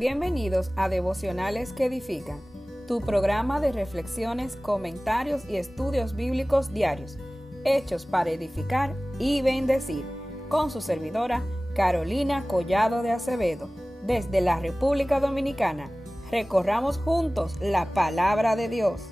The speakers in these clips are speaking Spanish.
Bienvenidos a Devocionales que Edifican, tu programa de reflexiones, comentarios y estudios bíblicos diarios, hechos para edificar y bendecir, con su servidora Carolina Collado de Acevedo, desde la República Dominicana. Recorramos juntos la palabra de Dios.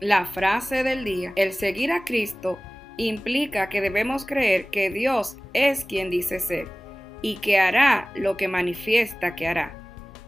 La frase del día, el seguir a Cristo implica que debemos creer que Dios es quien dice ser y que hará lo que manifiesta que hará.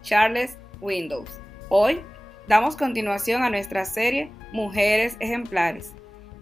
Charles Windows. Hoy damos continuación a nuestra serie Mujeres Ejemplares.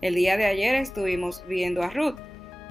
El día de ayer estuvimos viendo a Ruth,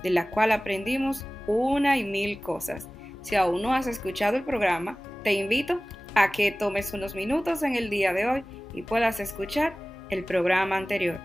de la cual aprendimos una y mil cosas. Si aún no has escuchado el programa, te invito a que tomes unos minutos en el día de hoy y puedas escuchar el programa anterior.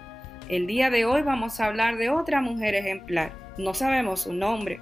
El día de hoy vamos a hablar de otra mujer ejemplar. No sabemos su nombre,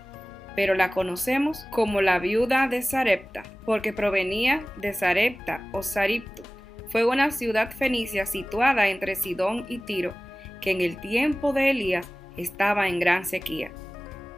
pero la conocemos como la viuda de Sarepta, porque provenía de Sarepta o Saripto. Fue una ciudad fenicia situada entre Sidón y Tiro, que en el tiempo de Elías estaba en gran sequía.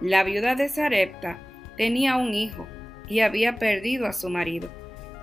La viuda de Sarepta tenía un hijo y había perdido a su marido.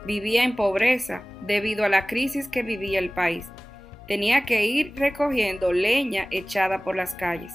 Vivía en pobreza debido a la crisis que vivía el país. Tenía que ir recogiendo leña echada por las calles.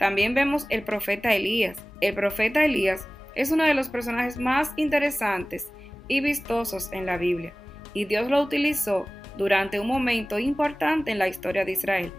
También vemos el profeta Elías. El profeta Elías es uno de los personajes más interesantes y vistosos en la Biblia, y Dios lo utilizó durante un momento importante en la historia de Israel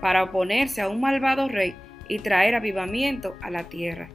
para oponerse a un malvado rey y traer avivamiento a la tierra.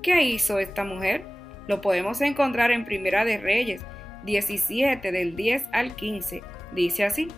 ¿Qué hizo esta mujer? Lo podemos encontrar en Primera de Reyes 17 del 10 al 15. Dice así: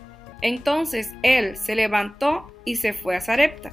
Entonces él se levantó y se fue a Sarepta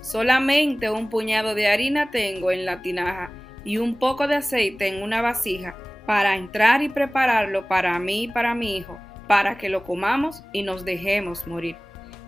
Solamente un puñado de harina tengo en la tinaja y un poco de aceite en una vasija para entrar y prepararlo para mí y para mi hijo, para que lo comamos y nos dejemos morir.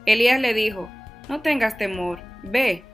Elías le dijo, no tengas temor, ve,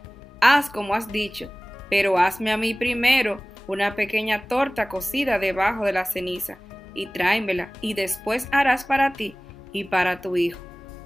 haz como has dicho, pero hazme a mí primero una pequeña torta cocida debajo de la ceniza, y tráemela, y después harás para ti y para tu hijo.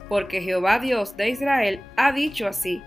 Porque Jehová Dios de Israel ha dicho así,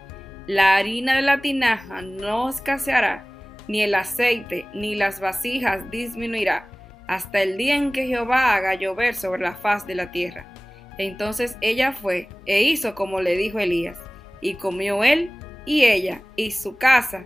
la harina de la tinaja no escaseará, ni el aceite, ni las vasijas disminuirá, hasta el día en que Jehová haga llover sobre la faz de la tierra. Entonces ella fue e hizo como le dijo Elías, y comió él y ella y su casa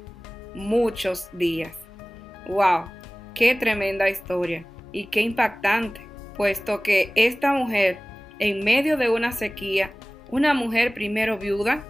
muchos días. ¡Wow! ¡Qué tremenda historia! Y qué impactante, puesto que esta mujer, en medio de una sequía, una mujer primero viuda,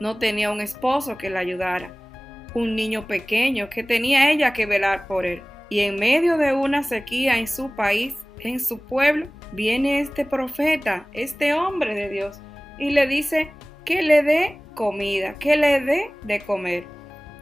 no tenía un esposo que la ayudara, un niño pequeño que tenía ella que velar por él. Y en medio de una sequía en su país, en su pueblo, viene este profeta, este hombre de Dios, y le dice que le dé comida, que le dé de comer.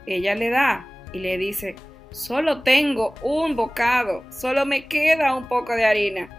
Ella le da y le dice, solo tengo un bocado, solo me queda un poco de harina.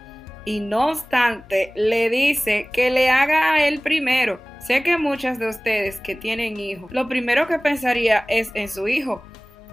Y no obstante, le dice que le haga a él primero Sé que muchas de ustedes que tienen hijos, lo primero que pensaría es en su hijo,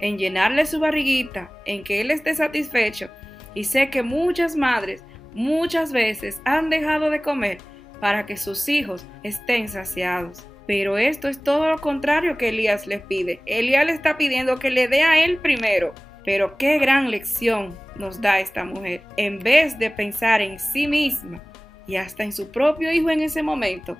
en llenarle su barriguita, en que él esté satisfecho. Y sé que muchas madres muchas veces han dejado de comer para que sus hijos estén saciados. Pero esto es todo lo contrario que Elías les pide. Elías le está pidiendo que le dé a él primero. Pero qué gran lección nos da esta mujer. En vez de pensar en sí misma y hasta en su propio hijo en ese momento,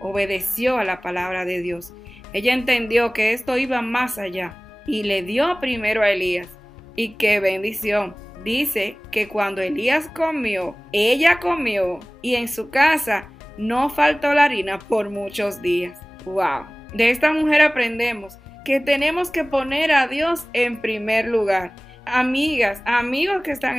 obedeció a la palabra de Dios. Ella entendió que esto iba más allá y le dio primero a Elías. Y qué bendición. Dice que cuando Elías comió, ella comió y en su casa no faltó la harina por muchos días. ¡Wow! De esta mujer aprendemos que tenemos que poner a Dios en primer lugar. Amigas, amigos que están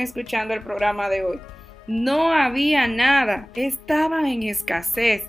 escuchando el programa de hoy, no había nada, estaban en escasez.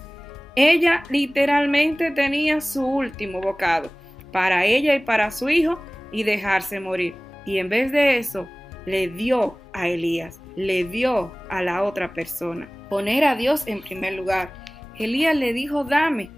Ella literalmente tenía su último bocado para ella y para su hijo y dejarse morir. Y en vez de eso, le dio a Elías, le dio a la otra persona. Poner a Dios en primer lugar. Elías le dijo, dame.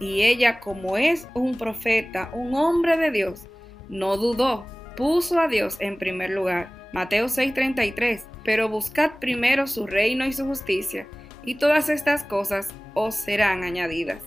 Y ella, como es un profeta, un hombre de Dios, no dudó, puso a Dios en primer lugar. Mateo 6:33, pero buscad primero su reino y su justicia, y todas estas cosas os serán añadidas.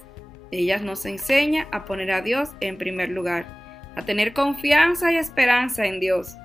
Ella nos enseña a poner a Dios en primer lugar, a tener confianza y esperanza en Dios.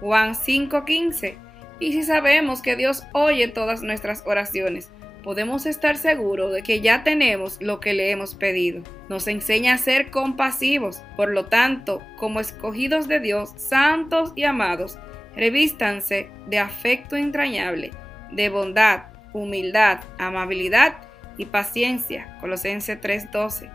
Juan 5:15, y si sabemos que Dios oye todas nuestras oraciones, podemos estar seguros de que ya tenemos lo que le hemos pedido. Nos enseña a ser compasivos, por lo tanto, como escogidos de Dios, santos y amados, revístanse de afecto entrañable, de bondad, humildad, amabilidad y paciencia. Colosenses 3:12.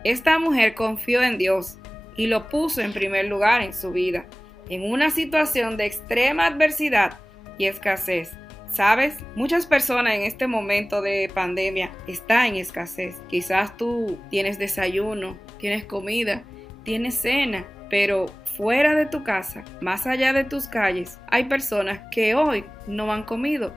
Esta mujer confió en Dios y lo puso en primer lugar en su vida, en una situación de extrema adversidad y escasez. Sabes, muchas personas en este momento de pandemia están en escasez. Quizás tú tienes desayuno, tienes comida, tienes cena, pero fuera de tu casa, más allá de tus calles, hay personas que hoy no han comido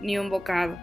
ni un bocado.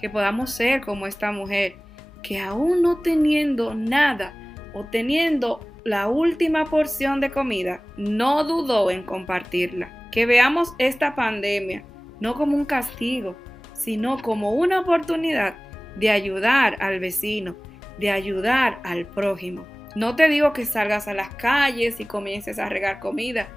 Que podamos ser como esta mujer, que aún no teniendo nada o teniendo la última porción de comida, no dudó en compartirla. Que veamos esta pandemia no como un castigo, sino como una oportunidad de ayudar al vecino, de ayudar al prójimo. No te digo que salgas a las calles y comiences a regar comida,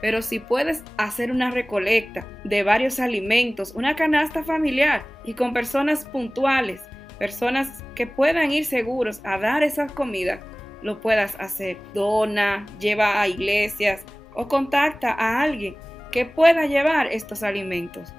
pero si puedes hacer una recolecta de varios alimentos, una canasta familiar y con personas puntuales, personas que puedan ir seguros a dar esas comidas, lo puedas hacer. Dona, lleva a iglesias o contacta a alguien que pueda llevar estos alimentos.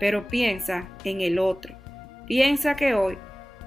Pero piensa en el otro. Piensa que hoy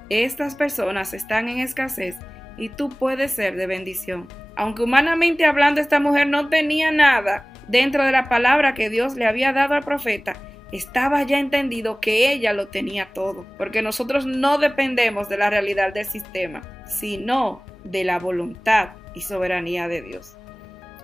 estas personas están en escasez y tú puedes ser de bendición. Aunque humanamente hablando esta mujer no tenía nada dentro de la palabra que Dios le había dado al profeta, estaba ya entendido que ella lo tenía todo, porque nosotros no dependemos de la realidad del sistema, sino de la voluntad y soberanía de Dios.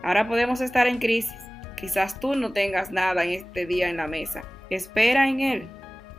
Ahora podemos estar en crisis. Quizás tú no tengas nada en este día en la mesa. Espera en Él.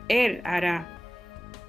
Él hará.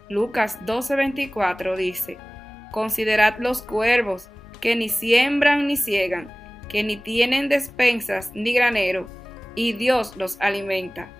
Lucas 12:24 dice, Considerad los cuervos, que ni siembran ni ciegan, que ni tienen despensas ni granero, y Dios los alimenta.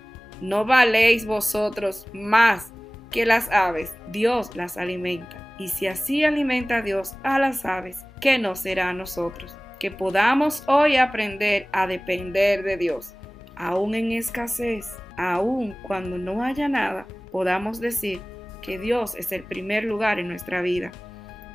¿No valéis vosotros más que las aves? Dios las alimenta. Y si así alimenta Dios a las aves, ¿qué no será a nosotros? Que podamos hoy aprender a depender de Dios, aún en escasez, aún cuando no haya nada, podamos decir que Dios es el primer lugar en nuestra vida.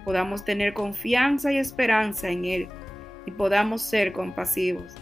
Podamos tener confianza y esperanza en Él y podamos ser compasivos.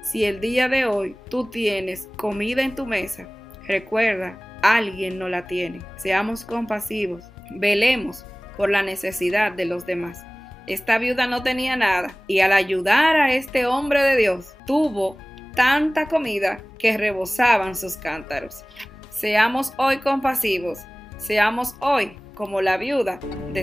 Si el día de hoy tú tienes comida en tu mesa, recuerda, alguien no la tiene. Seamos compasivos, velemos por la necesidad de los demás. Esta viuda no tenía nada y al ayudar a este hombre de Dios tuvo tanta comida que rebosaban sus cántaros. Seamos hoy compasivos, seamos hoy como la viuda de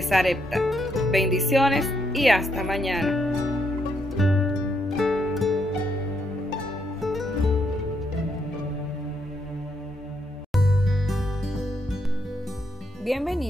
Sarepta. Bendiciones y hasta mañana.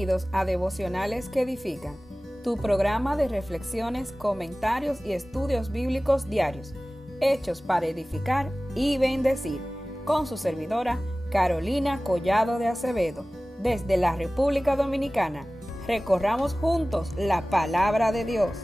Bienvenidos a Devocionales que Edifican, tu programa de reflexiones, comentarios y estudios bíblicos diarios hechos para edificar y bendecir, con su servidora Carolina Collado de Acevedo, desde la República Dominicana. Recorramos juntos la palabra de Dios.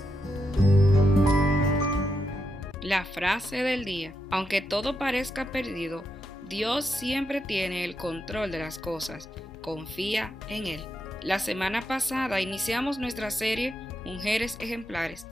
La frase del día. Aunque todo parezca perdido, Dios siempre tiene el control de las cosas. Confía en Él. La semana pasada iniciamos nuestra serie Mujeres Ejemplares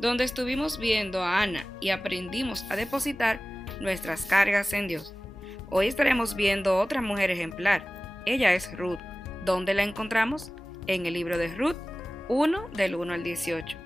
donde estuvimos viendo a Ana y aprendimos a depositar nuestras cargas en Dios. Hoy estaremos viendo otra mujer ejemplar. Ella es Ruth. ¿Dónde la encontramos? En el libro de Ruth 1 del 1 al 18.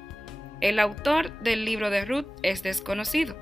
El autor del libro de Ruth es desconocido.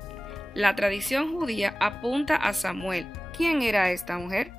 La tradición judía apunta a Samuel. ¿Quién era esta mujer?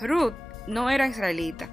Ruth no era israelita,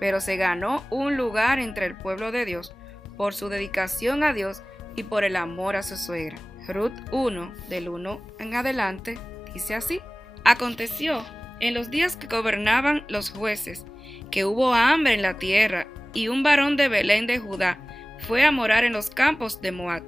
pero se ganó un lugar entre el pueblo de Dios por su dedicación a Dios y por el amor a su suegra. Ruth 1, del 1 en adelante, dice así. Aconteció En los días que gobernaban los jueces, que hubo hambre en la tierra, y un varón de Belén de Judá fue a morar en los campos de Moab,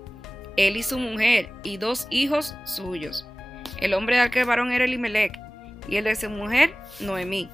él y su mujer, y dos hijos suyos. El hombre de aquel varón era Elimelech, y el de su mujer, Noemí.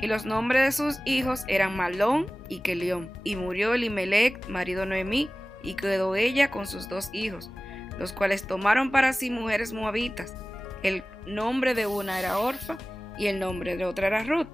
Y los nombres de sus hijos eran Malón y Kelión. Y murió Elimelech, marido de Noemí, y quedó ella con sus dos hijos, los cuales tomaron para sí mujeres moabitas. El nombre de una era Orfa y el nombre de otra era Ruth,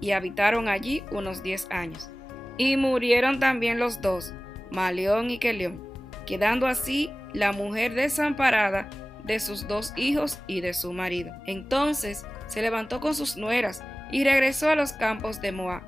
y habitaron allí unos diez años. Y murieron también los dos, Maleón y Kelión, quedando así la mujer desamparada de sus dos hijos y de su marido. Entonces se levantó con sus nueras y regresó a los campos de Moab,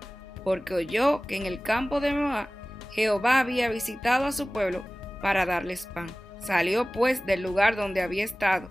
porque oyó que en el campo de Moab Jehová había visitado a su pueblo para darles pan. Salió pues del lugar donde había estado,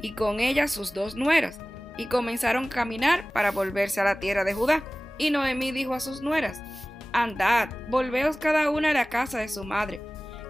y con ella sus dos nueras, y comenzaron a caminar para volverse a la tierra de Judá. Y Noemí dijo a sus nueras, Andad, volveos cada una a la casa de su madre.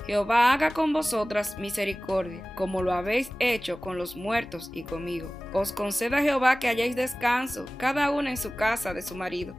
Jehová haga con vosotras misericordia, como lo habéis hecho con los muertos y conmigo. Os conceda Jehová que hayáis descanso, cada una en su casa de su marido.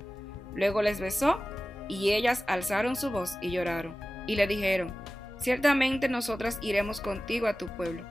Luego les besó, y ellas alzaron su voz y lloraron, y le dijeron, Ciertamente nosotras iremos contigo a tu pueblo.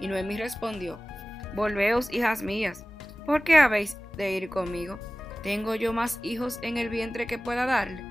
Y Noemí respondió, Volveos, hijas mías, ¿por qué habéis de ir conmigo? ¿Tengo yo más hijos en el vientre que pueda darle?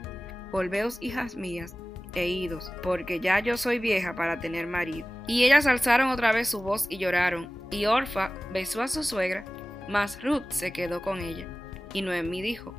Volveos, hijas mías, e idos, porque ya yo soy vieja para tener marido. Y ellas alzaron otra vez su voz y lloraron, y Orfa besó a su suegra, mas Ruth se quedó con ella. Y Noemí dijo,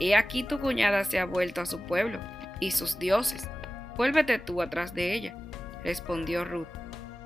He aquí tu cuñada se ha vuelto a su pueblo y sus dioses, vuélvete tú atrás de ella. Respondió Ruth,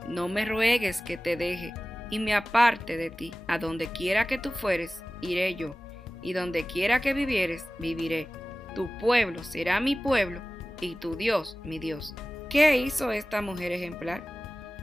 no me ruegues que te deje y me aparte de ti. A donde quiera que tú fueres, iré yo, y donde quiera que vivieres, viviré. Tu pueblo será mi pueblo, y tu Dios mi Dios. ¿Qué hizo esta mujer ejemplar?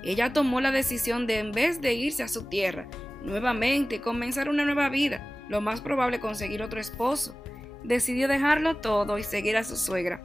Ella tomó la decisión de, en vez de irse a su tierra, nuevamente comenzar una nueva vida, lo más probable conseguir otro esposo. Decidió dejarlo todo y seguir a su suegra,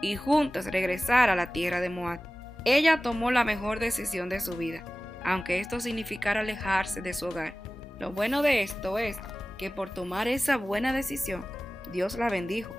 y juntas regresar a la tierra de Moab. Ella tomó la mejor decisión de su vida, aunque esto significara alejarse de su hogar. Lo bueno de esto es que por tomar esa buena decisión, Dios la bendijo.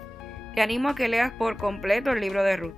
Te animo a que leas por completo el libro de Ruth.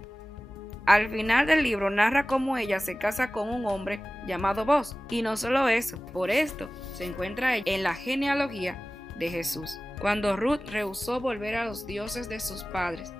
Al final del libro narra cómo ella se casa con un hombre llamado Boz. Y no solo eso, por esto se encuentra en la genealogía de Jesús. Cuando Ruth rehusó volver a los dioses de sus padres,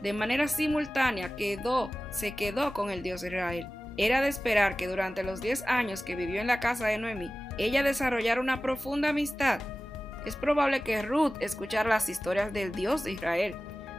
de manera simultánea quedó, se quedó con el Dios Israel. Era de esperar que durante los 10 años que vivió en la casa de Noemí, ella desarrollara una profunda amistad. Es probable que Ruth escuchara las historias del Dios de Israel,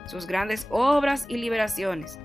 sus grandes obras y liberaciones.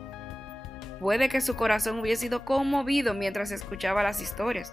Puede que su corazón hubiese sido conmovido mientras escuchaba las historias.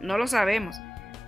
No lo sabemos,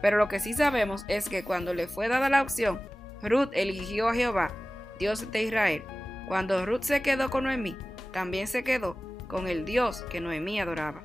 pero lo que sí sabemos es que cuando le fue dada la opción, Ruth eligió a Jehová, Dios de Israel. Cuando Ruth se quedó con Noemí, también se quedó con el Dios que Noemí adoraba.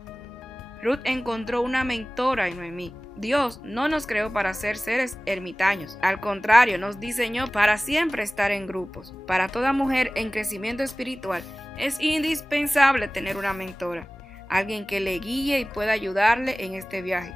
Ruth encontró una mentora en Noemí. Dios no nos creó para ser seres ermitaños, al contrario, nos diseñó para siempre estar en grupos. Para toda mujer en crecimiento espiritual es indispensable tener una mentora, alguien que le guíe y pueda ayudarle en este viaje.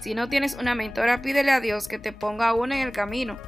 Si no tienes una mentora, pídele a Dios que te ponga una en el camino.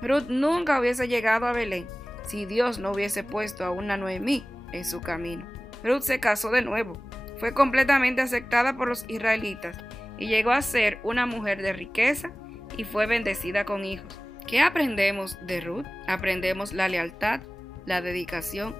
Ruth nunca hubiese llegado a Belén si Dios no hubiese puesto a una Noemí en su camino. Ruth se casó de nuevo, fue completamente aceptada por los israelitas y llegó a ser una mujer de riqueza y fue bendecida con hijos. ¿Qué aprendemos de Ruth? Aprendemos la lealtad, la dedicación,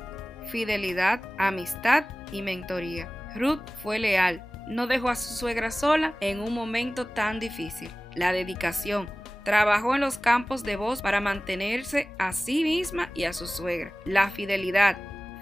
fidelidad, amistad y mentoría. Ruth fue leal, no dejó a su suegra sola en un momento tan difícil. La dedicación, Trabajó en los campos de voz para mantenerse a sí misma y a su suegra. La fidelidad.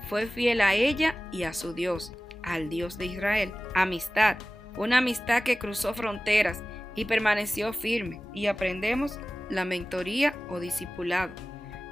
Fue fiel a ella y a su Dios al Dios de Israel. Amistad, una amistad que cruzó fronteras y permaneció firme. Y aprendemos la mentoría o discipulado.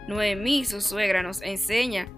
Noemí, su suegra, nos enseña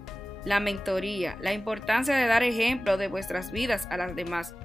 la mentoría, la importancia de dar ejemplo de vuestras vidas a las demás.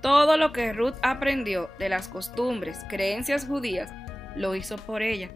Todo lo que Ruth aprendió de las costumbres, creencias judías, lo hizo por ella.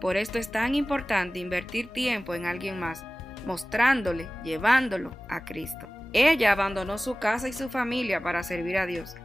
Por esto es tan importante invertir tiempo en alguien más, mostrándole, llevándolo a Cristo. Ella abandonó su casa y su familia para servir a Dios.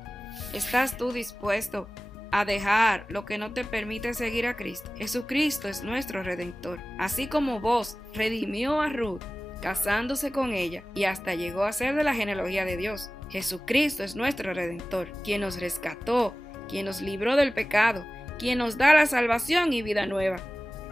¿Estás tú dispuesto a dejar lo que no te permite seguir a Cristo. Jesucristo es nuestro redentor. Así como vos redimió a Ruth casándose con ella y hasta llegó a ser de la genealogía de Dios. Jesucristo es nuestro redentor, quien nos rescató, quien nos libró del pecado, quien nos da la salvación y vida nueva.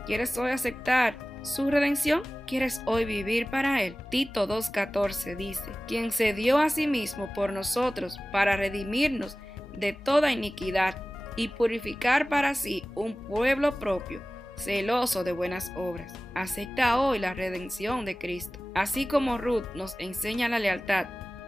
¿Quieres hoy aceptar su redención? ¿Quieres hoy vivir para Él? Tito 2.14 dice, quien se dio a sí mismo por nosotros para redimirnos de toda iniquidad y purificar para sí un pueblo propio, celoso de buenas obras. Acepta hoy la redención de Cristo. Así como Ruth nos enseña la lealtad,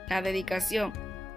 la dedicación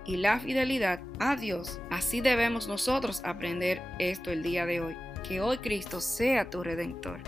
y la fidelidad a Dios, así debemos nosotros aprender esto el día de hoy. Que hoy Cristo sea tu redentor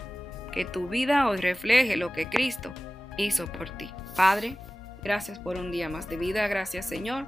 que tu vida hoy refleje lo que Cristo hizo por ti. Padre, gracias por un día más de vida, gracias Señor,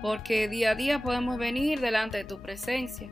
porque día a día podemos venir delante de tu presencia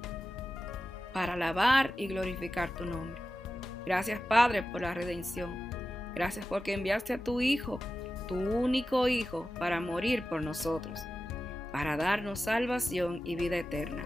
para alabar y glorificar tu nombre. Gracias Padre por la redención. Gracias porque enviaste a tu Hijo, tu único Hijo, para morir por nosotros, para darnos salvación y vida eterna.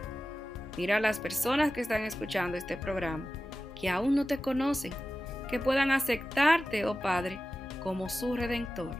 Mira a las personas que están escuchando este programa, que aún no te conocen, que puedan aceptarte, oh Padre, como su redentor,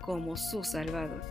como su Salvador.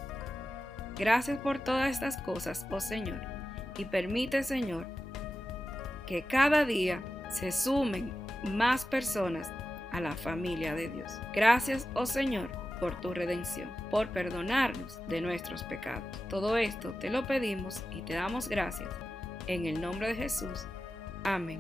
Gracias por todas estas cosas, oh Señor, y permite, Señor, que cada día se sumen más personas a la familia de Dios. Gracias, oh Señor, por tu redención, por perdonarnos de nuestros pecados. Todo esto te lo pedimos y te damos gracias. En el nombre de Jesús. Amén.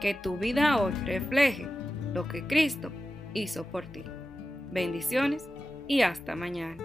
Que tu vida hoy refleje lo que Cristo hizo por ti. Bendiciones y hasta mañana.